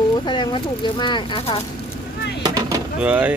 ปูแสดงว่าถูกเยอะมากอะค่ะเฮ้ย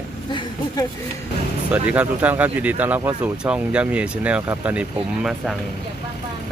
สวัสดีครับทุกท่านครับยินดีต้อนรับเข้าสู่ช่องยามีชาแนลครับ ตอนนี้ผมมาสั่ง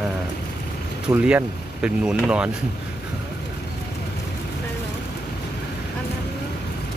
อ่าทุเรียนเป็นหนุนนอน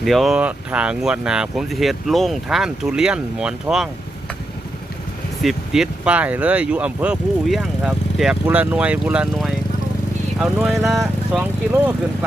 เดี๋ยวถางวดหนาผมจะเฮ็ดโล่งท่านทุเรียนหมอนทองสิบติดป้ายเลยอยู่อำเภอผู้เวียงครับ แจกพุละหนวยพุละหนวย เอาหน่วยละสองกิโลขึ้นไป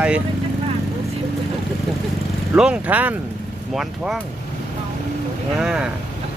ล่งท่านหมอนทองอ่า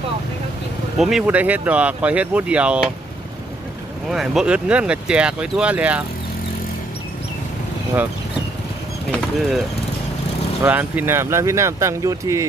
บอกให้เขากินคนผมมีผู้ใดเฮ็ดดอกคอยเฮ็ดผู้เดียวโอ้ยบ่อึดเงินก็แจกไปทั่วแล้วครับนี่คือร้านพี่น้ำร้านพี่น้ำตั้งอยู่ที่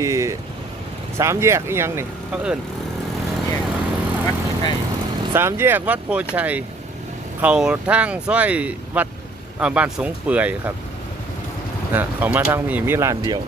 สามแยกอีหยังนี่เขาเอิ้นวัดที่ไทยสามแยกวัดโพชัย เข้าทางซอยวัดอ่าบ้านสงเปื่อยครับ นะเขามาทั้งมีมีร้านเดียว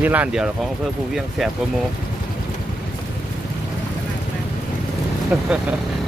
มีร้านเดียวของอำเภอภูเวียงแสบกว่าโม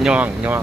ย่องย่อง